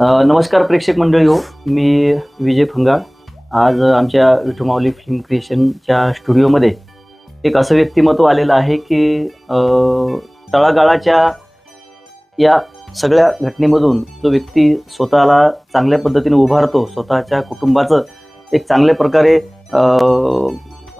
नमस्कार प्रेक्षक मंडळी हो मी विजय फंगाळ आज आमच्या विठुमावली फिल्म क्रिएशनच्या स्टुडिओमध्ये एक असं व्यक्तिमत्व आलेलं आहे की तळागाळाच्या या सगळ्या घटनेमधून जो व्यक्ती स्वतःला चांगल्या पद्धतीने उभारतो स्वतःच्या कुटुंबाचं एक चांगल्या प्रकारे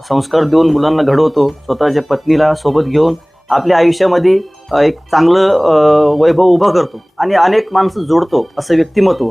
संस्कार देऊन मुलांना घडवतो स्वतःच्या पत्नीला सोबत घेऊन आपल्या आयुष्यामध्ये एक चांगलं वैभव उभा करतो आणि अनेक माणसं जोडतो असं व्यक्तिमत्व.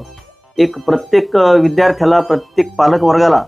एक प्रत्येक विद्यार्थ्याला प्रत्येक पालक वर्गाला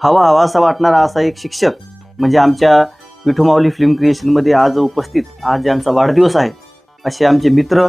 हवा हवा असा वाटणारा असा एक शिक्षक म्हणजे आमच्या विठुमावली फिल्म क्रिएशनमध्ये आज उपस्थित आज ज्यांचा वाढदिवस आहे असे आमचे मित्र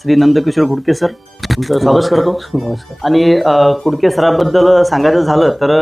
श्री नंदकिशोर घुडके सर तुमचं स्वागत करतो. नमस्कार. आणि कुडके सराबद्दल सांगायचं झालं तर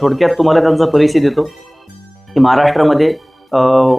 थोडक्यात तुम्हाला त्यांचा परिचय देतो. की महाराष्ट्रामध्ये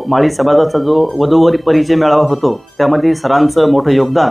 माळी समाजाचा जो वधूवरी परिचय मेळावा होतो त्यामध्ये सरांचं मोठं योगदान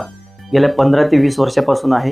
गेल्या पंधरा ते वीस वर्षापासून आहे.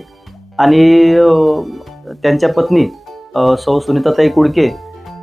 आणि त्यांच्या पत्नी सौ सुनीताताई कुडके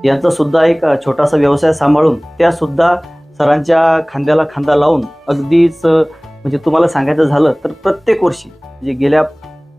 यांचासुद्धा एक छोटासा व्यवसाय सांभाळून त्यासुद्धा सरांच्या खांद्याला खांदा लावून अगदीच म्हणजे तुम्हाला सांगायचं झालं तर प्रत्येक वर्षी म्हणजे गेल्या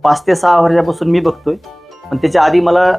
पाच ते सहा वर्षापासून मी बघतोय. पण त्याच्या आधी मला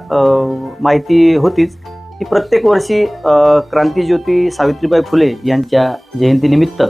माहिती होतीच. की प्रत्येक वर्षी क्रांतीज्योती सावित्रीबाई फुले यांच्या जयंतीनिमित्त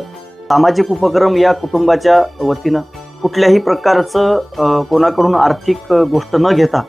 सामाजिक उपक्रम या कुटुंबाच्या वतीनं कुठल्याही प्रकारचं कोणाकडून आर्थिक गोष्ट न घेता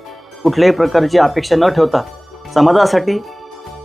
कुठल्याही प्रकारची अपेक्षा न ठेवता समाजासाठी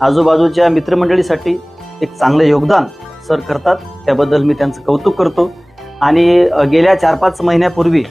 आजूबाजूच्या मित्रमंडळीसाठी एक चांगलं योगदान सर करतात. त्याबद्दल मी त्यांचं कौतुक करतो. आणि गेल्या चार पाच महिन्यापूर्वी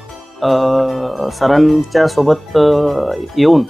सरांच्या सोबत येऊन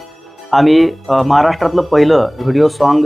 आम्ही महाराष्ट्रातलं पहिलं व्हिडिओ सॉन्ग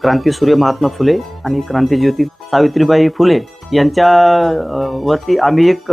क्रांतीसूर्य महात्मा फुले आणि क्रांतीज्योती सावित्रीबाई फुले यांच्या अ, वरती आम्ही एक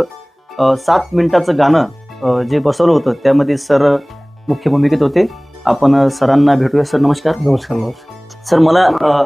सात मिनिटाचं गाणं जे बसवलं होतं त्यामध्ये सर मुख्य भूमिकेत होते. आपण सरांना भेटूया. सर नमस्कार. नमस्कार नमस्कार. सर मला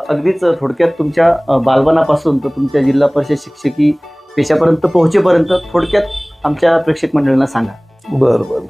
अगदीच थोडक्यात तुमच्या बालपणापासून तर तुमच्या जिल्हा परिषद शिक्षकी पेशापर्यंत पोहोचेपर्यंत थोडक्यात आमच्या प्रेक्षक मंडळींना सांगा. बरं बरं.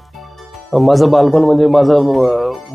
माझं बालपण म्हणजे माझं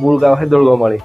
मूळ गाव आहे दळगाव माळी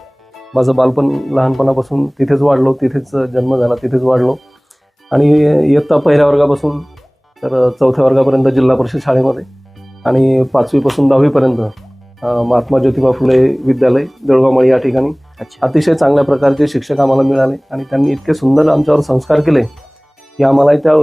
माझं बालपण लहानपणापासून तिथेच वाढलो तिथेच जन्म झाला तिथेच वाढलो. आणि इयत्ता पहिल्या वर्गापासून तर चौथ्या वर्गापर्यंत जिल्हा परिषद शाळेमध्ये आणि पाचवीपासून दहावीपर्यंत महात्मा ज्योतिबा फुले विद्यालय दळगाव माळी या ठिकाणी. अतिशय चांगल्या प्रकारचे शिक्षक आम्हाला मिळाले आणि त्यांनी इतके सुंदर आमच्यावर संस्कार केले की आम्हाला त्या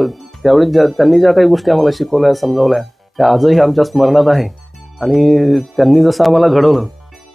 त्यावेळी ज्या त्यांनी ज्या काही गोष्टी आम्हाला शिकवल्या समजावल्या त्या आजही आमच्या स्मरणात आहे. आणि त्यांनी जसं आम्हाला घडवलं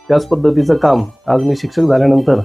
त्याच पद्धतीचं काम आज मी शिक्षक झाल्यानंतर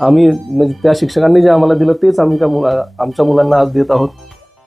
आम्ही म्हणजे त्या शिक्षकांनी जे आम्हाला दिलं तेच आम्ही त्या मुला आमच्या मुलांना आज देत आहोत.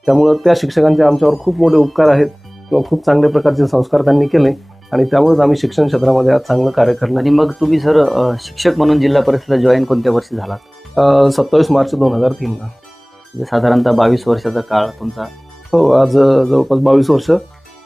त्यामुळं त्या शिक्षकांचे आमच्यावर खूप मोठे उपकार आहेत किंवा खूप चांगल्या प्रकारचे संस्कार त्यांनी केले आणि त्यामुळेच आम्ही शिक्षण क्षेत्रामध्ये आज चांगलं कार्य करणार. आणि मग तुम्ही सर शिक्षक म्हणून जिल्हा परिषदला जॉईन कोणत्या वर्षी झालात? सत्तावीस मार्च दोन हजार तीनला. म्हणजे साधारणतः बावीस वर्षाचा काळ तुमचा. हो आज जवळपास बावीस वर्ष.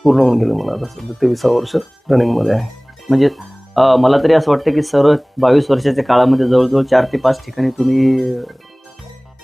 पूर्ण होऊन गेले मला आता सध्या तेविसावं वर्ष रनिंगमध्ये आहे. म्हणजे अ, मला तरी असं वाटतं की सर बावीस वर्षाच्या काळामध्ये जवळजवळ चार ते पाच ठिकाणी तुम्ही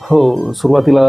हो सुरुवातीला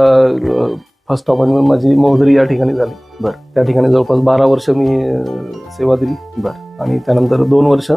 फर्स्ट अपॉइंटमेंट माझी मौदरी या ठिकाणी झाली. बरं. त्या ठिकाणी जवळपास बारा वर्ष मी अ, सेवा दिली. बरं. आणि त्यानंतर दोन वर्ष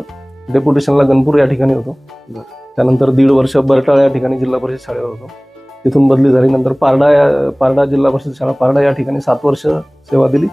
डेप्युटेशनला गणपूर या ठिकाणी होतो. बरं. त्यानंतर दीड वर्ष बरटाळा या ठिकाणी जिल्हा परिषद शाळेवर होतो. तिथून बदली झाली. नंतर पारडा या पारडा जिल्हा परिषद शाळा पारडा या ठिकाणी सात वर्ष सेवा दिली.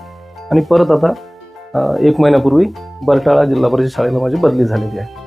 आणि परत आता एक महिन्यापूर्वी बरटाळा जिल्हा परिषद शाळेला माझी बदली झालेली आहे.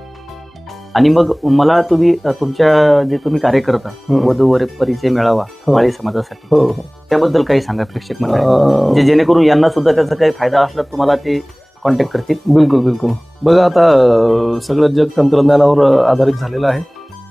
आणि मग मला तुम्ही तुमच्या जे तुम्ही कार्य करता. वधूवर परिचय मेळावा हो. माळी समाजासाठी हो हो. त्याबद्दल काही सांगा प्रेक्षक म्हणजे जेणेकरून यांना सुद्धा त्याचा काही फायदा असला तुम्हाला ते कॉन्टॅक्ट करतील? बिलकुल बिलकुल. बघा आता सगळं जग तंत्रज्ञानावर आधारित झालेलं आहे.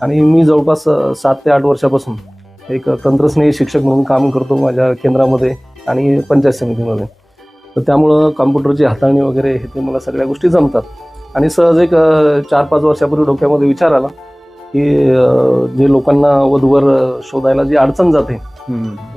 आणि मी जवळपास सात ते आठ वर्षापासून एक तंत्रस्नेही शिक्षक म्हणून काम करतो माझ्या केंद्रामध्ये आणि पंचायत समितीमध्ये. तर त्यामुळं कॉम्प्युटरची हाताळणी वगैरे हे ते मला सगळ्या गोष्टी जमतात. आणि सहज एक चार पाच वर्षापूर्वी डोक्यामध्ये विचार आला की जे लोकांना वधूवर शोधायला जी अडचण जाते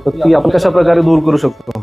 तर ती आपण कशा प्रकारे दूर करू शकतो?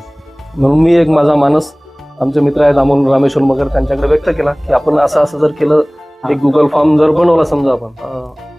म्हणून मी एक माझा मानस आमचे मित्र आहेत अमोल रामेश्वर मगर त्यांच्याकडे व्यक्त केला की आपण असं असं जर केलं एक गुगल फॉर्म जर बनवला समजा आपण.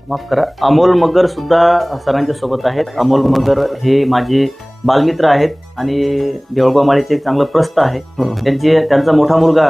माफ करा. अमोल मगर सुद्धा सरांच्या सोबत आहेत. अमोल मगर हे माझे बालमित्र आहेत. आणि देवळगाव माळीचे एक चांगलं प्रस्थ आहे. त्यांचे त्यांचा मोठा मुलगा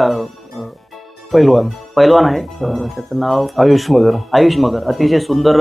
पैलवान. पैलवान आहे. त्याचं नाव आयुष मगर. आयुष मगर. अतिशय सुंदर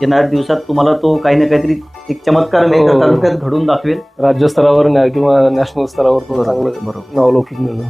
येणाऱ्या दिवसात तुम्हाला तो काही ना काहीतरी एक चमत्कार हो. तालुक्यात घडून दाखवेल. राज्यस्तरावर किंवा नॅशनल स्तरावर तो चांगलं बरोबर. नावलौकिक मिळलं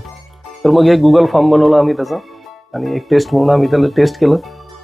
तर मग एक गुगल फॉर्म बनवला आम्ही त्याचा आणि एक टेस्ट म्हणून आम्ही त्याला टेस्ट केलं.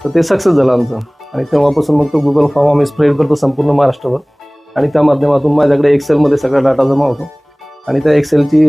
तर ते सक्सेस झालं आमचं. आणि तेव्हापासून मग तो गुगल फॉर्म आम्ही स्प्रेड करतो संपूर्ण महाराष्ट्रभर. आणि त्या माध्यमातून माझ्याकडे एक्सेलमध्ये सगळा डाटा जमा होतो. आणि त्या एक्सेलची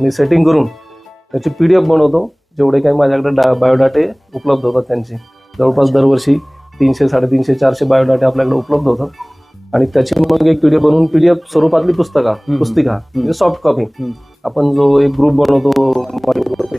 मी सेटिंग करून त्याची पी डी एफ बनवतो. जेवढे काही माझ्याकडे डा बायोडाटे उपलब्ध होतात त्यांचे. जवळपास दरवर्षी तीनशे साडेतीनशे चारशे बायोडाटे आपल्याकडे उपलब्ध होतात. आणि त्याची मग एक पी डी एफ बनवून पी डी एफ स्वरूपातली पुस्तका. पुस्तिका म्हणजे सॉफ्ट कॉपी. आपण जो एक ग्रुप बनवतो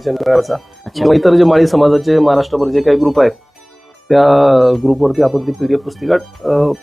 करायचा इतर जे माळी समाजाचे महाराष्ट्रभर जे काही ग्रुप आहेत त्या ग्रुपवरती आपण ती पी डी एफ पुस्तिका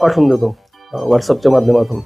पाठवून देतो. व्हॉट्सअपच्या माध्यमातून.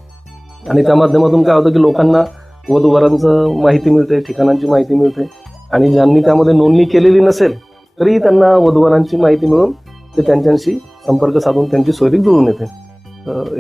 आणि त्या माध्यमातून काय होतं की लोकांना वधूवरांचं माहिती मिळते ठिकाणांची माहिती मिळते. आणि ज्यांनी त्यामध्ये नोंदणी केलेली नसेल तरी त्यांना वधूवरांची माहिती मिळून ते त्यांच्याशी संपर्क साधून त्यांची सोयरी जुळून येते.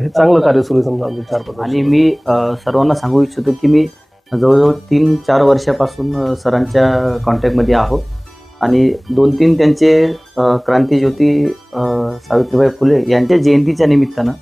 हे चांगलं कार्य सुरू समजा आमचे चार पाच आणि मी सर्वांना सांगू इच्छितो की मी जवळजवळ तीन चार वर्षापासून सरांच्या कॉन्टॅक्टमध्ये आहोत. आणि दोन तीन त्यांचे क्रांतीज्योती सावित्रीबाई फुले यांच्या जयंतीच्या निमित्तानं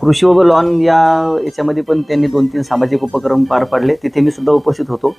कृषी व लॉन या याच्यामध्ये पण त्यांनी दोन तीन सामाजिक उपक्रम पार पाडले. तिथे मी सुद्धा उपस्थित होतो.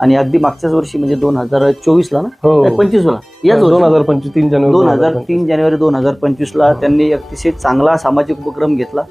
आणि अगदी मागच्याच वर्षी म्हणजे दोन हजार चोवीसला ना? हो. पंचवीसला. याच दोन हजार पंचवीस तीन जानेवारी दोन हजार तीन जानेवारी दोन हजार पंचवीसला त्यांनी अतिशय चांगला सामाजिक उपक्रम घेतला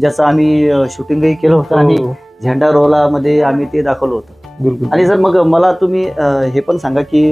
ज्याचा आम्ही शूटिंगही केलं होतं आणि हो, झेंडा रोलामध्ये आम्ही ते दाखवलं होतं. आणि सर मग मला तुम्ही हे पण सांगा की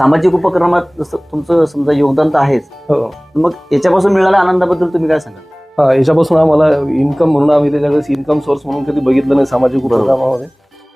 सामाजिक उपक्रमात जसं तुमचं समजा योगदान तर आहेच. हो. मग याच्यापासून मिळालेल्या आनंदाबद्दल तुम्ही काय सांगा हा याच्यापासून आम्हाला इन्कम म्हणून आम्ही त्याच्याकडे इन्कम सोर्स म्हणून कधी बघितलं नाही सामाजिक बरोबर. उपक्रमामध्ये.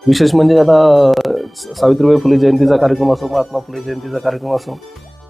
विशेष म्हणजे आता अं, सावित्रीबाई फुले जयंतीचा कार्यक्रम असो महात्मा फुले जयंतीचा कार्यक्रम असो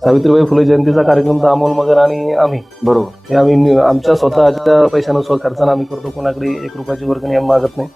सावित्रीबाई फुले जयंतीचा कार्यक्रम तर अमोल मगर आणि आम्ही. बरोबर. हे आम्ही नि- आमच्या स्वतःच्या पैशानं स्व खर्चानं आम्ही करतो. कोणाकडे एक रुपयाची वर्गणी आम्ही मागत नाही.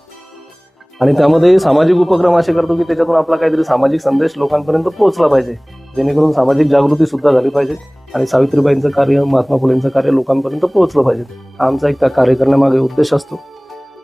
आणि त्यामध्ये सामाजिक उपक्रम असे करतो की त्याच्यातून आपला काहीतरी सामाजिक संदेश लोकांपर्यंत पोहोचला पाहिजे. जेणेकरून सामाजिक जागृती सुद्धा झाली पाहिजे आणि सावित्रीबाईंचं कार्य महात्मा फुलेंचं कार्य लोकांपर्यंत पोहोचलं पाहिजे. हा आमचा एक कार्य करण्यामागे उद्देश असतो.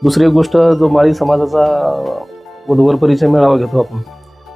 दुसरी एक गोष्ट जो माळी समाजाचा वधूवर परिचय मेळावा घेतो आपण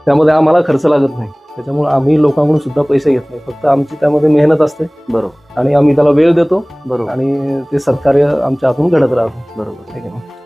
त्यामध्ये आम्हाला खर्च लागत नाही. त्याच्यामुळे आम्ही लोकांकडून सुद्धा पैसे घेत नाही. फक्त आमची त्यामध्ये मेहनत असते. बरोबर. आणि आम्ही त्याला वेळ देतो. बरोबर. आणि ते सत्कार्य आमच्या हातून घडत राहतो. बरोबर. ठीक आहे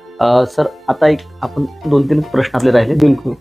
सर आता एक आपण दोन तीन प्रश्न आपले राहिले. बिलकुल.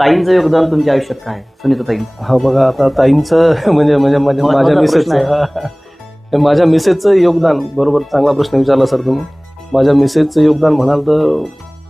ताईंचं योगदान तुमच्या आयुष्यात काय? सुनीता ताईंचं हा बघा आता ताईंचं म्हणजे म्हणजे माझ्या महत्त्वाचा माझ्या प्रश्न मिसेसचं माझ्या मिसेसचं योगदान बरोबर चांगला प्रश्न विचारला सर तुम्ही. माझ्या मिसेसचं योगदान म्हणाल तर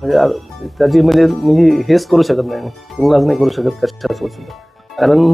म्हणजे त्याची म्हणजे मी हेच करू शकत नाही. मी. तुलनाच नाही करू शकत सुद्धा. कारण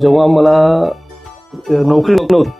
जेव्हा मला नोकरी नव्हती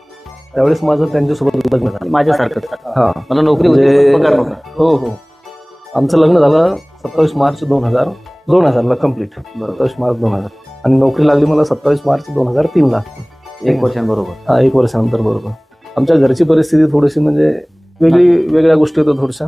त्यावेळेस माझं त्यांच्यासोबत लग्न झालं. माझ्यासारखं हा. मला नोकरी होती म्हणजे पण पगार नव्हता. हो हो. आमचं लग्न झालं सत्तावीस मार्च दोन हजार दोन हजारला कंप्लीट सत्तावीस मार्च दोन हजार. आणि नोकरी लागली मला सत्तावीस मार्च दोन हजार तीनला. एक वर्षांबरोबर. हा एक वर्षानंतर बरोबर. आमच्या घरची परिस्थिती थोडीशी म्हणजे वेगळी वेगळ्या गोष्टी होत्या थोड्याशा.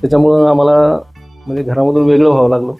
त्याच्यामुळं आम्हाला म्हणजे घरामधून वेगळं व्हावं लागलं.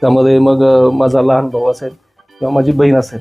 त्यामध्ये मग अं, माझा लहान भाऊ असेल किंवा माझी बहीण असेल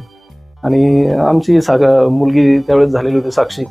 आणि आमची साग मुलगी त्यावेळेस झालेली होती साक्षी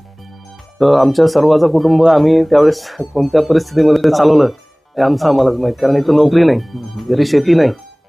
तर आमच्या सर्वाचं कुटुंब आम्ही त्यावेळेस कोणत्या परिस्थितीमध्ये चालवलं हे आमचं आम्हालाच माहीत कारण इथं नोकरी नाही घरी शेती नाही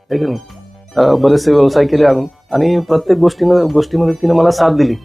आहे की नाही बरेचसे व्यवसाय केले आम्ही आणि प्रत्येक गोष्टीनं गोष्टीमध्ये तिने मला साथ दिली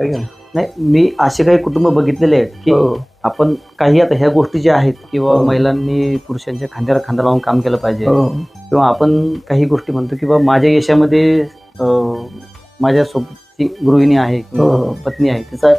आहे की नाही नाही मी असे काही कुटुंब बघितलेले आहेत की हो. आपण काही आता ह्या गोष्टी ज्या आहेत किंवा हो. महिलांनी पुरुषांच्या खांद्याला खांदा लावून काम केलं पाहिजे हो. किंवा आपण काही गोष्टी म्हणतो किंवा माझ्या यशामध्ये माझ्या सोबतची गृहिणी आहे किंवा हो. पत्नी आहे तिचा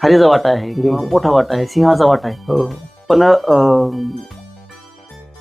खारीचा वाटा आहे किंवा बरोबर. मोठा वाटा आहे सिंहाचा वाटा आहे हो. पण अं,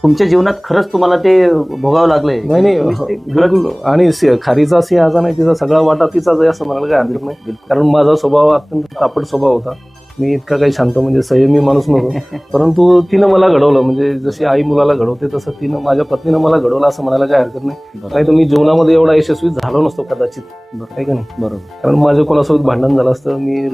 तुमच्या जीवनात खरंच तुम्हाला ते भोगावं लागलंय नाही नाही तुम्हीच हो, बिलकुल आणि सि- खारीचा सिंहाचा नाही तिचा सगळा वाटा तिचाच आहे असं म्हणायला काही हरकत नाही. कारण माझा स्वभाव अत्यंत तापट स्वभाव होता मी इतका काही शांत म्हणजे संयमी माणूस नव्हतो. परंतु तिनं मला घडवलं म्हणजे जशी आई मुलाला घडवते तसं तिनं माझ्या पत्नीनं मला घडवलं असं म्हणायला काही हरकत नाही. नाही तर मी जीवनामध्ये एवढा यशस्वी झालो नसतो कदाचित. आहे का नाही? बरोबर. कारण माझं कोणासोबत भांडण झालं असतं मी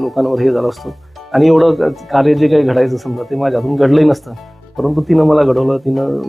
लोकांवर हे झालं असतं. आणि एवढं कार्य जे काही घडायचं समजा ते माझ्या हातून घडलंही नसतं. परंतु तिनं मला घडवलं तिनं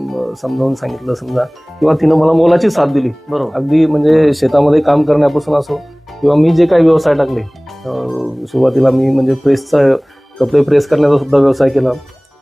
समजावून सांगितलं समजा. किंवा तिनं मला मोलाची साथ दिली. बरोबर. अगदी म्हणजे शेतामध्ये काम करण्यापासून असो किंवा मी जे काही व्यवसाय टाकले सुरुवातीला मी म्हणजे प्रेसचा कपडे प्रेस करण्याचा सुद्धा व्यवसाय केला.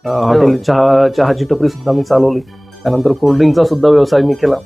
हॉटेल चहा चहाची टपरी सुद्धा मी चालवली. त्यानंतर कोल्ड्रिंकचा सुद्धा व्यवसाय मी केला.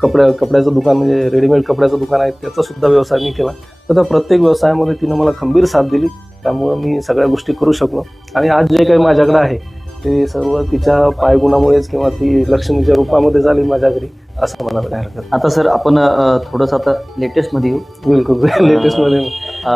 कपड्या कपड्याचं दुकान म्हणजे रेडीमेड कपड्याचं दुकान आहे त्याचा सुद्धा व्यवसाय मी केला. तर त्या प्रत्येक व्यवसायामध्ये तिनं मला खंबीर साथ दिली. त्यामुळं मी सगळ्या गोष्टी करू शकलो. आणि आज जे काही माझ्याकडे आहे ते सर्व तिच्या पायगुणामुळेच किंवा ती लक्ष्मीच्या रूपामध्ये झाली माझ्या घरी असं म्हणायला काय हरकत. आता सर आपण अ, थोडंसं आता लेटेस्टमध्ये येऊ. बिलकुल लेटेस्टमध्ये अ,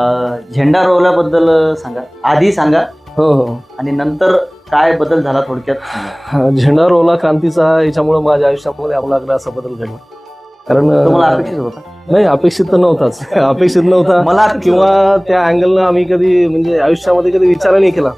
झेंडा रोवल्याबद्दल सांगा. आधी सांगा. हो हो. आणि नंतर काय बदल झाला थोडक्यात सांगा. हा, झेंडा रोवला क्रांतीचा याच्यामुळे माझ्या आयुष्यामध्ये आमलाकडे असा बदल घडला. कारण तुम्हाला अं, अपेक्षित होता? नाही अपेक्षित तर नव्हताच. अपेक्षित नव्हता. मला किंवा त्या अँगलनं आम्ही कधी म्हणजे आयुष्यामध्ये कधी विचार नाही केला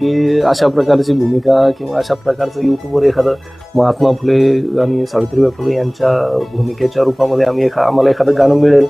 की अशा प्रकारची भूमिका किंवा अशा प्रकारचं युट्यूबवर एखादं महात्मा फुले आणि सावित्रीबाई फुले यांच्या भूमिकेच्या रूपामध्ये आम्ही एखा आम्हाला एखादं गाणं मिळेल.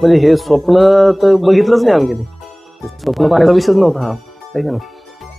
म्हणजे हे स्वप्न तर बघितलंच नाही आम्ही कधी. स्वप्न पाहण्याचा विषयच नव्हता हा. आहे का नाही.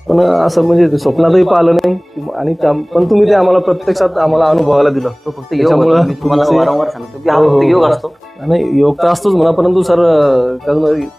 पण असं म्हणजे स्वप्नातही पाहिलं नाही आणि त्या- पण तुम्ही ते आम्हाला प्रत्यक्षात आम्हाला अनुभवायला दिलं तो फक्त योग त्याच्यामुळं होता. मी तुम्हाला तुमचे- वारंवार सांगतो की हा हो, हो, फक्त योग. असतो नाही योग तर असतोच म्हणा परंतु सर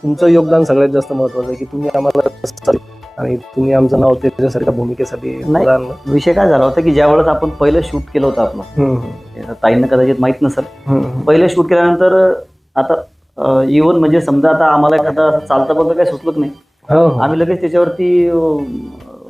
तुमचं योगदान सगळ्यात जास्त महत्वाचं आहे की तुम्ही आम्हाला आणि तुम्ही आमचं नाव त्याच्यासारख्या भूमिकेसाठी नाही. पुढे आणलं. विषय काय झाला होता की ज्या वेळेस आपण पहिलं शूट केलं होतं आपलं हम्म, ताईंना कदाचित माहीत नसेल हम्म. पहिलं शूट केल्यानंतर आता इव्हन म्हणजे समजा आता आम्हाला एखादा चालता बोलता काही सुचलत नाही हो हो. आम्ही लगेच त्याच्यावरती अं,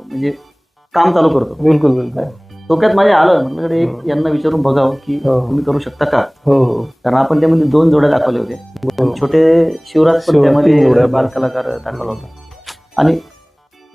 म्हणजे काम चालू करतो. बिलकुल बिलकुल. डोक्यात माझ्या आलं म्हटलं एक यांना विचारून बघावं की हो. तुम्ही करू शकता का? हो हो. कारण आपण त्यामध्ये दोन जोड्या दाखवले होते. छोटे शिवराज पण शिवराज तीन त्यामध्ये जोड्या. बाल कलाकार दाखवला होता. आणि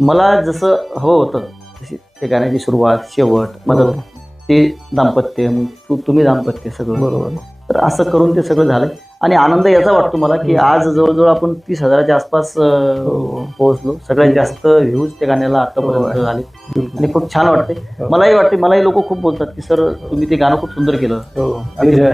मला जसं हवं होतं तशी ते गाण्याची सुरुवात शेवट मदत हो. ते दाम्पत्य मग तू तुम्ही दाम्पत्य सगळं. बरोबर. तर असं करून ते सगळं झालं आणि आनंद याचा वाटतो मला की आज जवळजवळ आपण तीस हजाराच्या आसपास हो. पोहोचलो. सगळ्यात जास्त व्ह्यूज त्या गाण्याला आतापर्यंत. झाले बिलकुल. आणि खूप छान वाटते हो. मलाही वाटते मलाही लोक खूप बोलतात की सर तुम्ही ते गाणं खूप सुंदर केलं. हो.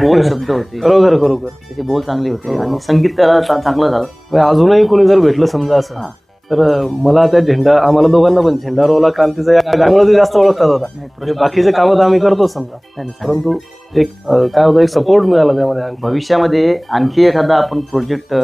बोल शब्द होते. खरोखर खरोखर. त्याचे बोल चांगले होते. आणि संगीत त्याला चांगलं झालं. अजूनही कोणी जर भेटलं समजा असं. तर मला त्या झेंडा आम्हाला दोघांना पण झेंडा रोला क्रांतीचा या गाण्यामुळे ते जास्त ओळखतात आता म्हणजे बाकीचे कामं तर आम्ही करतोच समजा. परंतु एक अं, काय होतं एक सपोर्ट मिळाला त्यामध्ये आणखी. भविष्यामध्ये आणखी एखादा आपण प्रोजेक्ट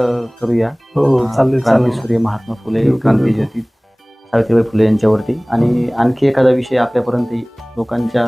करूया हो हो चालेल क्रांती चालेल सूर्य महात्मा फुले क्रांती. ज्योती सावित्रीबाई फुले यांच्यावरती आणि आणखी एखादा विषय आपल्यापर्यंत. लोकांच्या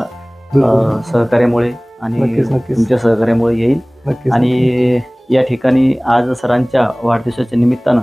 बिलकुल. सहकार्यामुळे आणि नक्कीच, नक्कीच. तुमच्या सहकार्यामुळे येईल नक्कीच आणि या ठिकाणी आज सरांच्या वाढदिवसाच्या निमित्तानं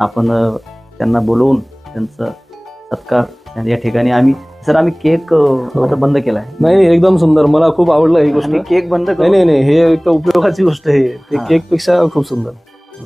आपण अ, त्यांना बोलवून त्यांचं सत्कार या ठिकाणी आम्ही सर आम्ही केक हो. आता बंद केलाय नाही नाही, एकदम सुंदर. मला खूप आवडलं ही गोष्ट. केक बंद नाही नाही नाही हे एक उपयोगाची गोष्ट आहे. ते. केकपेक्षा खूप सुंदर.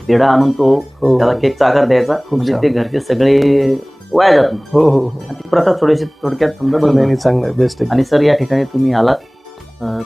पेढा आणून तो हो. त्याला केकचा आकार द्यायचा. खूप म्हणजे. ते घरचे सगळे वाया जात हो हो हो. आणि ती प्रथा थोडीशी थोडक्यात समजा बंद चांगलं बेस्ट आहे. आणि सर या ठिकाणी तुम्ही आलात.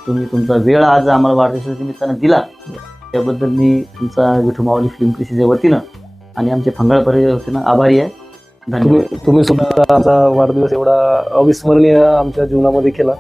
तुम्ही तुमचा वेळ आज आम्हाला वाढदिवसाच्या निमित्तानं दिला. त्याबद्दल मी तुमचा विठू माऊली फिल्म कृषीच्या वतीनं आणि आमचे फंगाळ परिवार आभारी आहे. धन्यवाद. तुम्ही तुम्ही सुद्धा आमचा वाढदिवस एवढा अविस्मरणीय आमच्या जीवनामध्ये केला.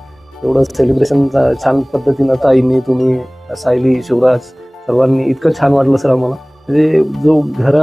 एवढं सेलिब्रेशन छान पद्धतीनं ताईंनी तुम्ही सायली शिवराज सर्वांनी इतकं छान वाटलं सर आम्हाला. म्हणजे जो घर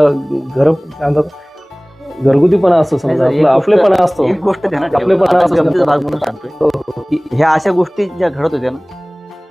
घर काय म्हणतात घरगुतीपणा असतो समजा. आपला आपलेपणा असतो. एक गोष्ट ध्यानात आपले ठेवा. पण आता असं गमतीचा करतात. भाग म्हणून सांगतोय. हो, हो. की ह्या अशा गोष्टी ज्या घडत होत्या ना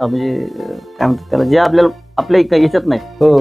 म्हणजे काय म्हणतात त्याला ज्या आपल्याला आपल्या इकडे याच्यात नाही. हो.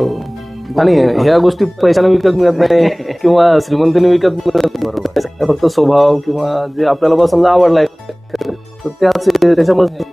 आणि ह्या गोष्टी पैशाने विकत मिळत नाही किंवा श्रीमंतीने विकत मिळत नाही. बरोबर फक्त स्वभाव किंवा जे आपल्याला बा समजा आवडलाय तर त्याच त्याच्यामुळे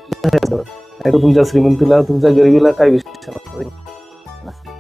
तर तुमच्या श्रीमंतीला तुमच्या गरिबीला काय नसतो.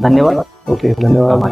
धन्यवाद ओके धन्यवाद